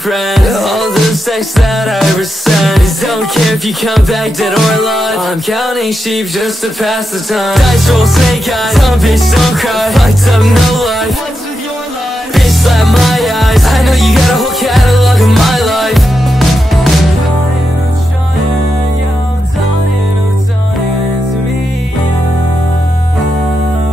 friends All the sex that I ever sent Don't care if you come back dead or alive. I'm counting sheep just to pass the time. Dice roll snake eyes, some bitch don't cry. Fucked up no life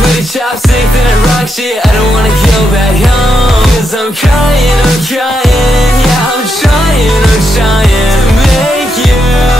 with a chopstick, then I rock shit I don't wanna go back home Cause I'm crying, I'm crying Yeah, I'm trying, I'm trying To make you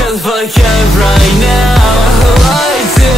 Shut the fuck up right now. Oh, I do.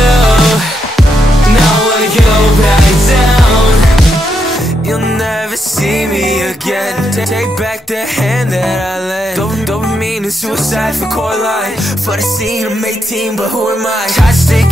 Now I wanna go back down. You'll never see me again. Take back the hand that I lent. Don't, don't mean it's suicide for Coraline For the scene, I'm 18, but who am I? Chopstick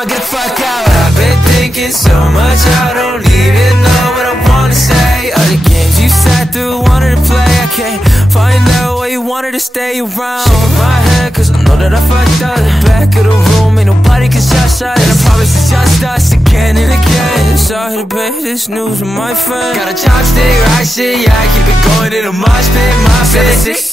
on? Get the fuck out. I've been thinking so much I don't even know what I wanna say. All the games you sat through, wanted to play. I can't find out why you wanted to stay around. Shaking my head cause I know that I fucked up. Back of the room, ain't nobody can shut shut. And I promise it's just us again and again. Sorry to break this news with my friend. Got a chopstick, right? Shit, yeah I keep it going in a mosh pit, my fit Six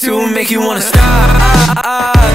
two make you wanna stop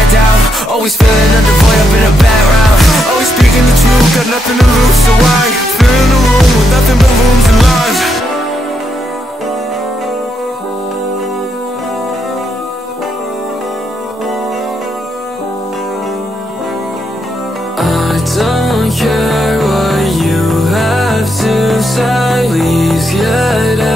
you down. Always feeling undervoid up in the background. Always speaking the truth, got nothing to lose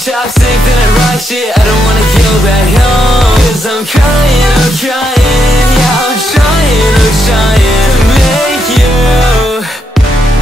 bitch with a chopstick then I rock shit. I don't wanna go back home Cause I'm crying, I'm crying. Yeah, I'm trying, I'm trying To make you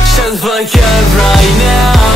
Shut the fuck up right now